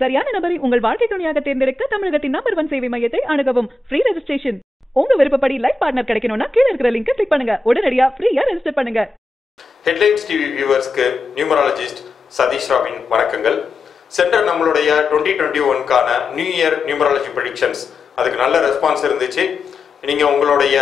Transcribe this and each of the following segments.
சரியான நபரை உங்கள் வாழ்க்கை துணையாக தேர்ந்தெடுக்க தமிழகத்தின் நம்பர் ஒன் சேவை மையத்தை அணுகவும். ஃப்ரீ ரெஜிஸ்ட்ரேஷன் உங்க விருப்பப்படி லைஃப் பார்ட்னர் கிடைக்கணும்னா கீழே இருக்கிற லிங்க் கிளிக் பண்ணுங்க. உடனடியா ஃப்ரீயா ரெஜிஸ்டர் பண்ணுங்க. ஹெட்லைன்ஸ் டிவி வியூவர்ஸ்க்கு நியூமராலஜிஸ்ட் சதீஷ் ராவின் வணக்கங்கள். சென்ற நம்மளுடைய டுவெண்ட்டி டுவெண்ட்டி ஒன்கான நியூ இயர் நியூமராலஜி ப்ரடிக்ஷன்ஸ் அதுக்கு நல்ல ரெஸ்பான்ஸ் இருந்துச்சு. நீங்கள் உங்களுடைய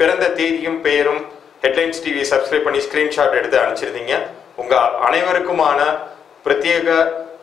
பிறந்த தேதியும் பெயரும் ஹெட்லைன்ஸ் டிவி சப்ஸ்கிரைப் பண்ணி ஸ்க்ரீன்ஷாட் எடுத்து அனுப்பிச்சிருந்தீங்க. உங்கள் அனைவருக்குமான பிரத்யேக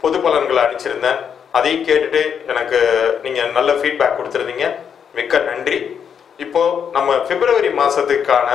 பொது பலன்களை அனுப்பிச்சிருந்தேன் அதையும் கேட்டுட்டு எனக்கு நீங்கள் நல்ல ஃபீட்பேக் கொடுத்துருந்தீங்க. மிக்க நன்றி. இப்போது நம்ம பிப்ரவரி மாதத்துக்கான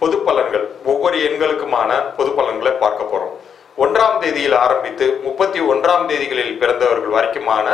பொது பலன்கள் ஒவ்வொரு எண்களுக்குமான பொது பலன்களை பார்க்க போகிறோம் ஒன்றாம் தேதியில் ஆரம்பித்து முப்பத்தி ஒன்றாம் தேதிகளில் பிறந்தவர்கள் வரைக்குமான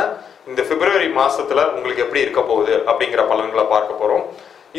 இந்த பிப்ரவரி மாசத்துல உங்களுக்கு எப்படி இருக்க போகுது அப்படிங்கிற பலன்களை பார்க்க போறோம்.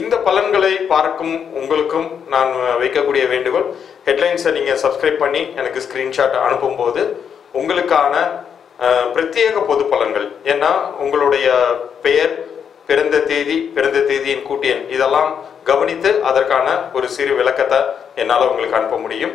இந்த பலன்களை பார்க்கும் உங்களுக்கும் நான் வைக்கக்கூடிய வேண்டுகோள் ஹெட்லைன்ஸை நீங்கள் சப்ஸ்கிரைப் பண்ணி எனக்கு ஸ்க்ரீன்ஷாட் அனுப்பும்போது உங்களுக்கான பிரத்யேக பொது பலன்கள். ஏன்னா உங்களுடைய பெயர் பிறந்த தேதி பிறந்த தேதியின் கூட்டியன் இதெல்லாம் கவனித்து அதற்கான ஒரு சிறு விளக்கத்தை என்னால் உங்களுக்கு அனுப்ப முடியும்.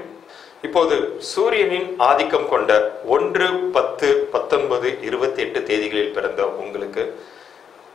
இப்போது சூரியனின் ஆதிக்கம் கொண்ட ஒன்று பத்து பத்தொன்பது இருபத்தி எட்டு தேதிகளில் பிறந்த உங்களுக்கு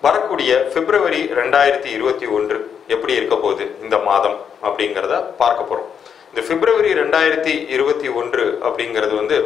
வரக்கூடிய பிப்ரவரி ரெண்டாயிரத்தி இருபத்தி ஒன்று எப்படி இருக்க போகுது? இந்த மாதம் அப்படிங்கிறத பார்க்க போகிறோம் இந்த பிப்ரவரி ரெண்டாயிரத்தி இருபத்தி ஒன்று அப்படிங்கிறது வந்து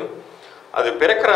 அது பிறக்கிற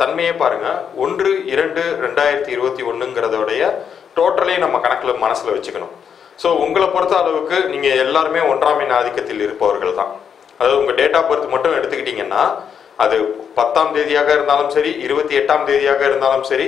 தன்மையே பாருங்க. ஒன்று இரண்டு ரெண்டாயிரத்தி இருபத்தி ஒன்றுங்கிறதோடைய டோட்டலே நம்ம கணக்கில் மனசில் வச்சுக்கணும். ஸோ உங்களை பொறுத்த அளவுக்கு நீங்கள் எல்லாருமே ஒன்றாம் எண் ஆதிக்கத்தில் இருப்பவர்கள் தான். அதாவது உங்கள் டேட் ஆஃப் பர்த் மட்டும் எடுத்துக்கிட்டீங்கன்னா அது பத்தாம் தேதியாக இருந்தாலும் சரி இருபத்தி எட்டாம் தேதியாக இருந்தாலும் சரி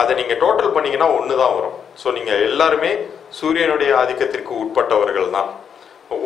அதை நீங்கள் டோட்டல் பண்ணீங்கன்னா ஒன்று தான் வரும். ஸோ நீங்கள் எல்லாருமே சூரியனுடைய ஆதிக்கத்திற்கு உட்பட்டவர்கள் தான்.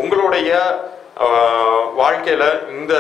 உங்களுடைய வாழ்க்கையில் இந்த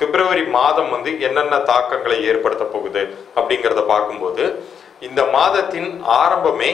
பிப்ரவரி மாதம் வந்து என்னென்ன தாக்கங்களை ஏற்படுத்த போகுது அப்படிங்கிறத பார்க்கும்போது இந்த மாதத்தின் ஆரம்பமே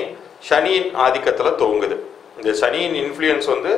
சனியின் ஆதிக்கத்தில் துவங்குது. இந்த சனியின் இன்ஃப்ளூயன்ஸ் வந்து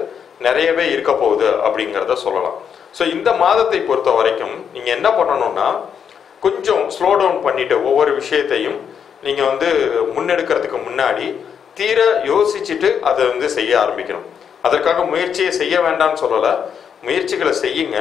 நிறையவே இருக்க போகுது அப்படிங்கிறத சொல்லலாம். ஸோ இந்த மாதத்தை பொறுத்த வரைக்கும் நீங்கள் என்ன பண்ணணும்னா கொஞ்சம் ஸ்லோ டவுன் பண்ணிட்டு ஒவ்வொரு விஷயத்தையும் நீங்கள் வந்து முன்னெடுக்கிறதுக்கு முன்னாடி தீர யோசிச்சுட்டு அதை வந்து செய்ய ஆரம்பிக்கணும். அதற்காக முயற்சியை செய்ய வேண்டாம்னு சொல்லலை. முயற்சிகளை செய்யுங்க.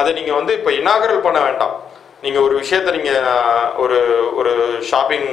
அதை நீங்கள் வந்து இப்போ இனாகரல் பண்ண வேண்டாம். நீங்கள் ஒரு விஷயத்த நீங்கள் ஒரு ஒரு ஷாப்பிங்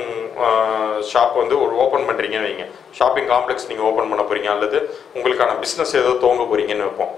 ஷாப் வந்து ஒரு ஓப்பன் பண்ணுறீங்கன்னு வைங்க. ஷாப்பிங் காம்ப்ளெக்ஸ் நீங்கள் ஓப்பன் பண்ண போகிறீங்க அல்லது உங்களுக்கான பிஸ்னஸ் ஏதோ துவங்க போகிறீங்கன்னு வைப்போம்.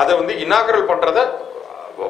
அதை வந்து இனாகரல் பண்ணுறத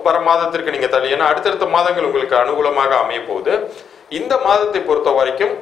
வர மாதத்திற்கு நீங்கள் தள்ளி ஏன்னா அடுத்தடுத்த மாதங்கள் உங்களுக்கு அனுகூலமாக அமைய போகுது. இந்த மாதத்தை பொறுத்த வரைக்கும்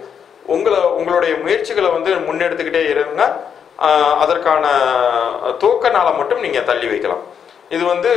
உங்களை உங்களுடைய முயற்சிகளை வந்து முன்னெடுத்துக்கிட்டே இருங்க. அதற்கான துவக்க நாளை மட்டும் நீங்கள் தள்ளி வைக்கலாம். இது வந்து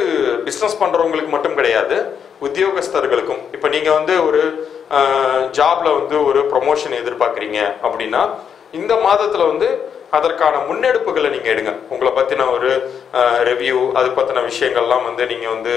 பிஸ்னஸ் பண்ணுறவங்களுக்கு மட்டும் கிடையாது உத்தியோகஸ்தர்களுக்கும். இப்போ நீங்கள் வந்து ஒரு ஜாப்ல வந்து ஒரு ப்ரொமோஷன் எதிர்பார்க்குறீங்க அப்படின்னா இந்த மாதத்தில் வந்து அதற்கான முன்னெடுப்புகளை நீங்கள் எடுங்க. உங்களை பற்றின ஒரு ரிவ்யூ அது பற்றின விஷயங்கள்லாம் வந்து நீங்கள் வந்து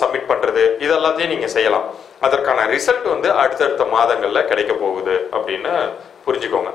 சப்மிட் பண்ணுறது இதெல்லாத்தையும் நீங்கள் செய்யலாம். அதற்கான ரிசல்ட் வந்து அடுத்தடுத்த மாதங்களில் கிடைக்க போகுது அப்படின்னு புரிஞ்சுக்கோங்க.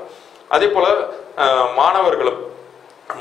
அதே போல் மாணவர்களும்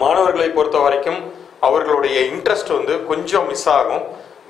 மாணவர்களை பொறுத்த வரைக்கும் அவர்களுடைய இன்ட்ரெஸ்ட் வந்து கொஞ்சம் மிஸ் ஆகும்.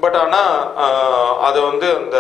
பட் ஆனால் அதை வந்து அந்த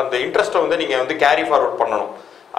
அந்த இன்ட்ரெஸ்ட்டை வந்து நீங்கள் வந்து கேரி ஃபார்வர்ட் பண்ணணும்.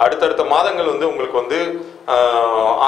அடுத்தடுத்த மாதங்கள் வந்து உங்களுக்கு வந்து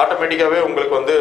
ஆட்டோமேட்டிக்காகவே உங்களுக்கு வந்து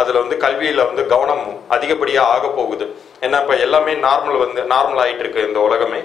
அதில் வந்து கல்வியில் வந்து கவனம் அதிகப்படியாக ஆக போகுது ஏன்னா இப்போ எல்லாமே நார்மல் வந்து நார்மல் ஆகிட்டு இருக்கு இந்த உலகமே.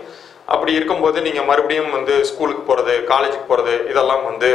அப்படி இருக்கும்போது நீங்கள் மறுபடியும் வந்து ஸ்கூலுக்கு போகிறது காலேஜுக்கு போகிறது இதெல்லாம் வந்து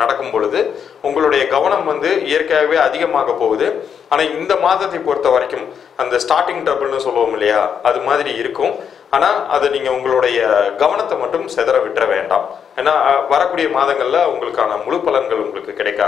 நடக்கும் பொழுது உங்களுடைய கவனம் வந்து இயற்கையாகவே அதிகமாக போகுது. ஆனால் இந்த மாதத்தை பொறுத்த வரைக்கும் அந்த ஸ்டார்டிங் டபுள்னு சொல்லுவோம் இல்லையா அது மாதிரி இருக்கும். ஆனால் அதை நீங்கள் உங்களுடைய கவனத்தை மட்டும் செதற விட்டுற வேண்டாம். ஏன்னா வரக்கூடிய மாதங்களில் உங்களுக்கான முழு பலன்கள் உங்களுக்கு கிடைக்க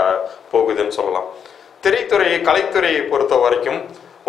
போகுதுன்னு சொல்லலாம். திரைத்துறையை கலைத்துறையை பொறுத்த வரைக்கும்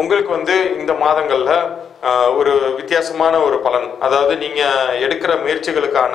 உங்களுக்கு வந்து இந்த மாதங்களில் ஒரு வித்தியாசமான ஒரு பலன். அதாவது நீங்கள் எடுக்கிற முயற்சிகளுக்கான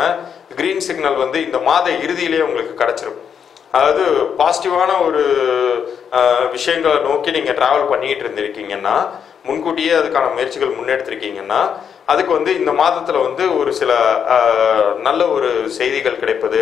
க்ரீன் சிக்னல் வந்து இந்த மாத இறுதியிலேயே உங்களுக்கு கிடச்சிரும். அதாவது பாசிட்டிவான ஒரு விஷயங்களை நோக்கி நீங்கள் ட்ராவல் பண்ணிக்கிட்டு இருந்திருக்கீங்கன்னா முன்கூட்டியே அதுக்கான முயற்சிகள் முன்னெடுத்திருக்கீங்கன்னா அதுக்கு வந்து இந்த மாதத்தில் வந்து ஒரு சில நல்ல ஒரு செய்திகள் கிடைப்பது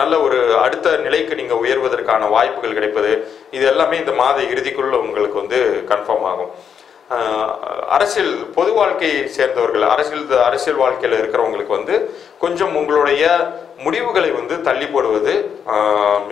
நல்ல ஒரு அடுத்த நிலைக்கு நீங்கள் உயர்வதற்கான வாய்ப்புகள் கிடைப்பது இது எல்லாமே இந்த மாத இறுதிக்குள்ள உங்களுக்கு வந்து கன்ஃபார்ம் ஆகும். அரசியல் பொது வாழ்க்கையை சேர்ந்தவர்கள் அரசியல் அரசியல் வாழ்க்கையில் இருக்கிறவங்களுக்கு வந்து கொஞ்சம் உங்களுடைய முடிவுகளை வந்து தள்ளி போடுவது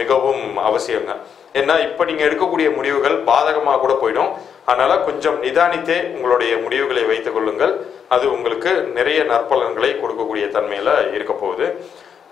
மிகவும் அவசியங்க. ஏன்னா இப்போ நீங்கள் எடுக்கக்கூடிய முடிவுகள் பாதகமாக கூட போயிடும். அதனால் கொஞ்சம் நிதானித்தே உங்களுடைய முடிவுகளை வைத்துக் கொள்ளுங்கள். அது உங்களுக்கு நிறைய நற்பலன்களை கொடுக்கக்கூடிய தன்மையில் இருக்க போகுது.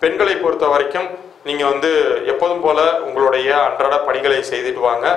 பெண்களை பொறுத்த வரைக்கும் நீங்கள் வந்து எப்போதும் போல உங்களுடைய அன்றாட பணிகளை செய்துட்டு வாங்க.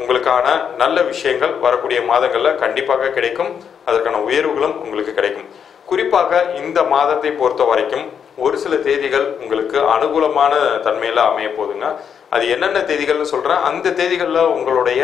உங்களுக்கான நல்ல விஷயங்கள் வரக்கூடிய மாதங்களில் கண்டிப்பாக கிடைக்கும். அதற்கான உயர்வுகளும் உங்களுக்கு கிடைக்கும். குறிப்பாக இந்த மாதத்தை பொறுத்த வரைக்கும் ஒரு சில தேதிகள் உங்களுக்கு அனுகூலமான தன்மையில் அமைய போதுங்க அது என்னென்ன தேதிகள்னு சொல்கிறேன் அந்த தேதிகளில் உங்களுடைய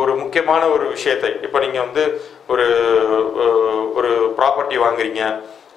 ஒரு முக்கியமான ஒரு விஷயத்தை இப்போ நீங்கள் வந்து ஒரு ஒரு ப்ராப்பர்ட்டி வாங்குறீங்க.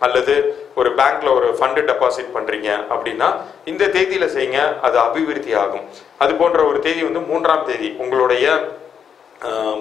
அல்லது ஒரு பேங்க்ல ஒரு ஃபண்டு டெபாசிட் பண்றீங்க அப்படின்னா இந்த தேதியில செய்யுங்க அது அபிவிருத்தி ஆகும். அது போன்ற ஒரு தேதி வந்து மூன்றாம் தேதி. உங்களுடைய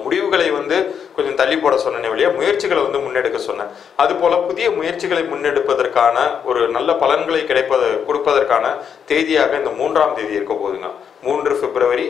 முடிவுகளை வந்து கொஞ்சம் தள்ளி போட சொன்னேன் வழியா முயற்சிகளை வந்து முன்னெடுக்க சொன்னேன். அது போல புதிய முயற்சிகளை முன்னெடுப்பதற்கான ஒரு நல்ல பலன்களை கிடைப்பது கொடுப்பதற்கான தேதியாக இந்த மூன்றாம் தேதி இருக்க போகுதுங்க. மூன்று பிப்ரவரி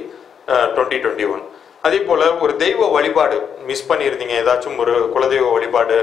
டுவெண்ட்டி டுவெண்ட்டி ஒன் அதே போல் ஒரு தெய்வ வழிபாடு மிஸ் பண்ணியிருந்தீங்க. ஏதாச்சும் ஒரு குலதெய்வ வழிபாடு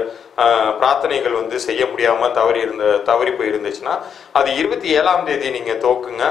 பிரார்த்தனைகள் வந்து செய்ய முடியாமல் தவறி இருந்த தவறி போயிருந்துச்சுன்னா அது இருபத்தி ஏழாம் தேதி நீங்கள் தோக்குங்க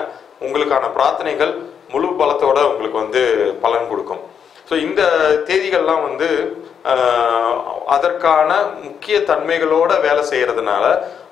உங்களுக்கான பிரார்த்தனைகள் முழு பலத்தோட உங்களுக்கு வந்து பலன் கொடுக்கும். ஸோ இந்த தேதிகள்லாம் வந்து அதற்கான முக்கிய தன்மைகளோட வேலை செய்கிறதுனால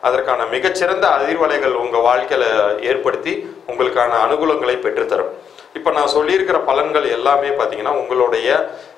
அதற்கான மிகச்சிறந்த அதிர்வலைகள் உங்கள் வாழ்க்கையில் ஏற்படுத்தி உங்களுக்கான அனுகூலங்களை பெற்றுத்தரும். இப்போ நான் சொல்லியிருக்கிற பலன்கள் எல்லாமே பார்த்தீங்கன்னா உங்களுடைய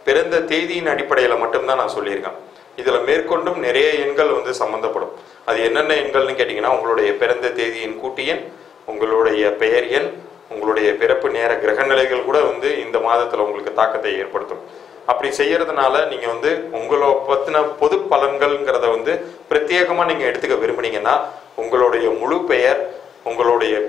பிறந்த தேதியின் அடிப்படையில் மட்டும்தான் நான் சொல்லியிருக்கேன். இதில் மேற்கொண்டும் நிறைய எண்கள் வந்து சம்மந்தப்படும் அது என்னென்ன எண்கள்னு கேட்டிங்கன்னா உங்களுடைய பிறந்த தேதியின் கூட்டி எண் உங்களுடைய பெயர் எண் உங்களுடைய பிறப்பு நேர கிரக நிலைகள் கூட வந்து இந்த மாதத்தில் உங்களுக்கு தாக்கத்தை ஏற்படுத்தும். அப்படி செய்யறதுனால நீங்க வந்து உங்களை பத்தின பொது பலன்கள்ங்கிறத வந்து பிரத்யேகமா நீங்க எடுத்துக்க விரும்புனீங்கன்னா உங்களுடைய முழு பெயர் உங்களுடைய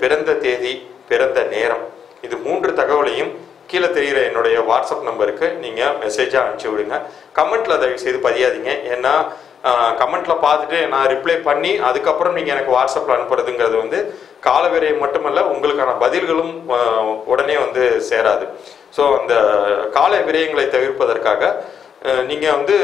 பிறந்த தேதி பிறந்த நேரம் இது மூன்று தகவலையும் கீழே தெரிகிற என்னுடைய வாட்ஸ்அப் நம்பருக்கு நீங்கள் மெசேஜாக அனுப்பிச்சி விடுங்க. கமெண்ட்டில் தயவு செய்து பதியாதீங்க. ஏன்னா கமெண்ட்டில் பார்த்துட்டு நான் ரிப்ளை பண்ணி அதுக்கப்புறம் நீங்கள் எனக்கு வாட்ஸ்அப்பில் அனுப்புறதுங்கிறது வந்து கால மட்டுமல்ல உங்களுக்கான பதில்களும் உடனே வந்து சேராது. ஸோ அந்த கால விரயங்களை தவிர்ப்பதற்காக நீங்கள் வந்து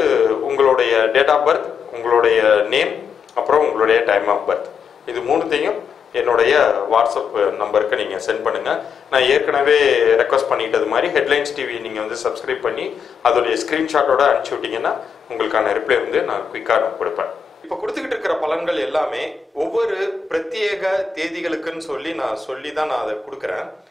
உங்களுடைய டேட் ஆஃப் பர்த் உங்களுடைய நேம் அப்புறம் உங்களுடைய டைம் ஆஃப் பர்த் இது மூணுத்தையும் என்னுடைய வாட்ஸ்அப் நம்பருக்கு நீங்கள் சென்ட் பண்ணுங்கள் நான் ஏற்கனவே ரெக்வஸ்ட் பண்ணிட்டது மாதிரி ஹெட்லைன்ஸ் டிவி நீங்கள் வந்து சப்ஸ்கிரைப் பண்ணி அதோடைய ஸ்க்ரீன்ஷாட்டோட அனுப்பிச்சி விட்டீங்கன்னா உங்களுக்கான ரிப்ளை வந்து நான் குயிக்காக நான் கொடுப்பேன். இப்போ கொடுத்துக்கிட்டு இருக்கிற பலன்கள் எல்லாமே ஒவ்வொரு பிரத்யேக தேதிகளுக்குன்னு சொல்லி நான் சொல்லி தான் நான் அதை கொடுக்குறேன்.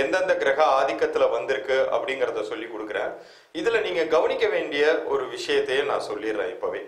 எந்தெந்த கிரக ஆதிக்கத்தில் வந்திருக்கு அப்படிங்கிறத சொல்லி கொடுக்குறேன். இதில் நீங்கள் கவனிக்க வேண்டிய ஒரு விஷயத்தையே நான் சொல்லிடுறேன் இப்போவே.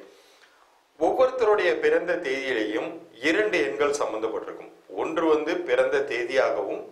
ஒவ்வொருத்தருடைய பிறந்த தேதியிலையும் இரண்டு எண்கள் சம்பந்தப்பட்டிருக்கும். ஒன்று வந்து பிறந்த தேதியாகவும்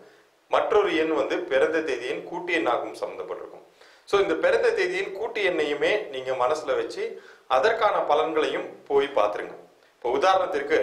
மற்றொரு எண் வந்து பிறந்த தேதியின் கூட்டு எண்ணாகவும் சம்பந்தப்பட்டிருக்கும். ஸோ இந்த பிறந்த தேதியின் கூட்டு எண்ணையுமே நீங்க மனசுல வச்சு அதற்கான பலன்களையும் போய் பார்த்துருங்க. இப்போ உதாரணத்திற்கு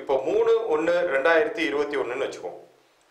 இப்போ மூணு ஒன்று ரெண்டாயிரத்தி இருபத்தி ஒன்றுன்னு வச்சுக்கோம்.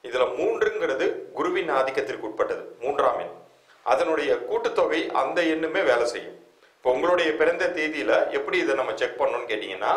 இதில் மூன்றுங்கிறது குருவின் ஆதிக்கத்திற்கு உட்பட்டது மூன்றாம் எண். அதனுடைய கூட்டுத்தொகை அந்த எண்ணுமே வேலை செய்யும். இப்போ உங்களுடைய பிறந்த தேதியில எப்படி இதை நம்ம செக் பண்ணணும்னு கேட்டீங்கன்னா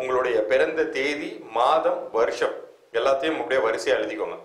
உங்களுடைய பிறந்த தேதி மாதம் வருஷம் எல்லாத்தையும் அப்படியே வரிசையாக எழுதிக்கோங்க.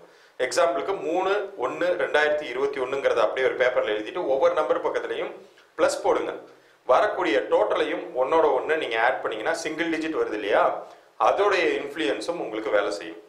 எக்ஸாம்பிளுக்கு மூணு ஒன்று ரெண்டாயிரத்தி இருபத்தி ஒன்றுங்கிறத அப்படியே ஒரு பேப்பரில் எழுதிட்டு ஒவ்வொரு நம்பர் பக்கத்துலையும் ப்ளஸ் போடுங்க. வரக்கூடிய டோட்டலையும் ஒன்னோட ஒன்று நீங்கள் ஆட் பண்ணீங்கன்னா சிங்கிள் டிஜிட் வருது இல்லையா? அதோடைய இன்ஃப்ளூயன்ஸும் உங்களுக்கு வேலை செய்யும்.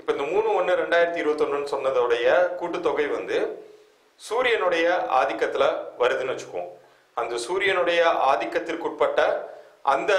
இப்போ இந்த மூணு ஒன்று ரெண்டாயிரத்தி இருபத்தொன்னுன்னு சொன்னதோடைய கூட்டுத்தொகை வந்து சூரியனுடைய ஆதிக்கத்தில் வருதுன்னு வச்சுக்குவோம். அந்த சூரியனுடைய ஆதிக்கத்திற்குட்பட்ட அந்த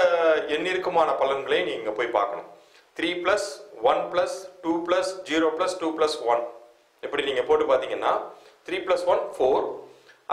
எண்ணிற்குமான பலன்களை நீங்கள் போய் பார்க்கணும். Three plus one plus two plus zero plus two plus one இப்படி நீங்கள் போட்டு பார்த்தீங்கன்னா த்ரீ ப்ளஸ் ஒன் ஃபோர்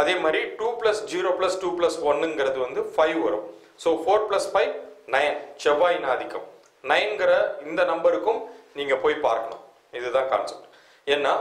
அதே மாதிரி two plus zero plus two plus ஒன்னுங்கிறது வந்து ஃபைவ் வரும். So four plus five nine செவ்வாயின் ஆதிக்கம். நைன்கிற இந்த நம்பருக்கும் நீங்கள் போய் பார்க்கணும். இதுதான் கான்செப்ட் ஏன்னா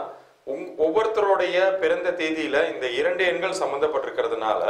உங் ஒவ்வொருத்தருடைய பிறந்த தேதியில் இந்த இரண்டு எண்கள் சம்மந்தப்பட்டிருக்கிறதுனால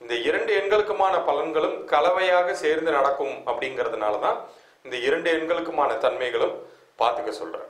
இந்த இரண்டு எண்களுக்குமான பலன்களும் கலவையாக சேர்ந்து நடக்கும் அப்படிங்கிறதுனால தான் இந்த இரண்டு எண்களுக்குமான தன்மைகளும் பார்த்துக்க சொல்கிறேன்